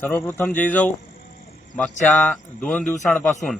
सर्वप्रथम जयजाऊ मागच्या दोन दिवसांपासून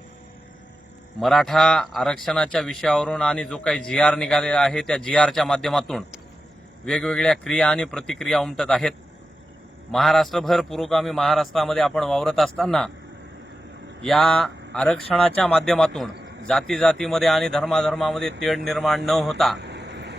मराठा आरक्षणाच्या विषयावरून आणि जो काही जी आर निघालेला आहे त्या जी आरच्या माध्यमातून वेगवेगळ्या क्रिया आणि प्रतिक्रिया उमटत आहेत. महाराष्ट्रभर पुरोगामी महाराष्ट्रामध्ये आपण वावरत असताना या आरक्षणाच्या माध्यमातून जाती जातीमध्ये आणि धर्माधर्मामध्ये तेढ निर्माण न होता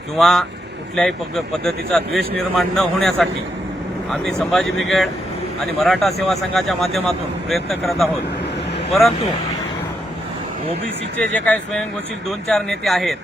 किंवा कुठल्याही पग- पद्धतीचा द्वेष निर्माण न होण्यासाठी आम्ही संभाजी ब्रिगेड आणि मराठा सेवा संघाच्या माध्यमातून प्रयत्न करत आहोत. परंतु ओबीसीचे जे काही स्वयंघोषित दोन चार नेते आहेत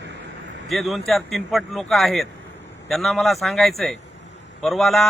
जे दोन चार तीनपट लोक आहेत त्यांना मला सांगायचंय परवाला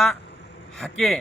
हाके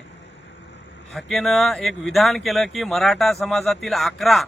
हाकेनं एक विधान केलं की मराठा समाजातील अकरा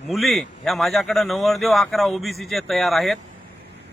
मुली ह्या माझ्याकडं नवरदेव अकरा ओबीसीचे तयार आहेत.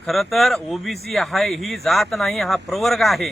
खरं तर ओबीसी हा ही जात नाही हा प्रवर्ग आहे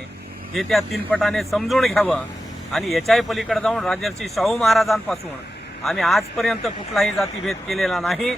हे त्या तीनपटाने समजून घ्यावं. आणि याच्याही पलीकडे जाऊन राजर्षी शाहू महाराजांपासून आम्ही आजपर्यंत कुठलाही जातीभेद केलेला नाही.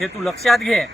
हे तू लक्षात घे.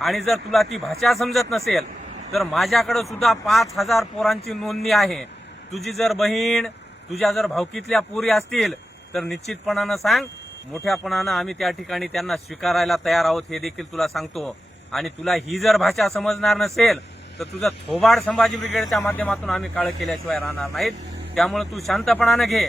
आणि जर तुला ती भाषा समजत नसेल तर माझ्याकडं सुद्धा पाच हजार पोरांची नोंदणी आहे. तुझी जर बहीण तुझ्या जर भावकीतल्या पोरी असतील तर निश्चितपणानं सांग. मोठ्यापणानं आम्ही त्या ठिकाणी त्यांना स्वीकारायला तयार आहोत हे देखील तुला सांगतो. आणि तुला ही जर भाषा समजणार नसेल तर तुझं थोबाड संभाजी ब्रिगेडच्या माध्यमातून आम्ही काळ केल्याशिवाय राहणार नाहीत. त्यामुळे तू शांतपणानं घे.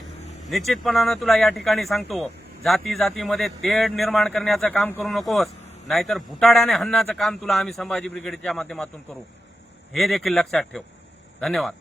निश्चितपणानं तुला या ठिकाणी सांगतो जाती जातीमध्ये तेढ निर्माण करण्याचं काम करू नकोस नाहीतर भुटाड्याने हन्नाचं काम तुला आम्ही संभाजी ब्रिगेडच्या माध्यमातून करू. हे देखील लक्षात ठेव. धन्यवाद.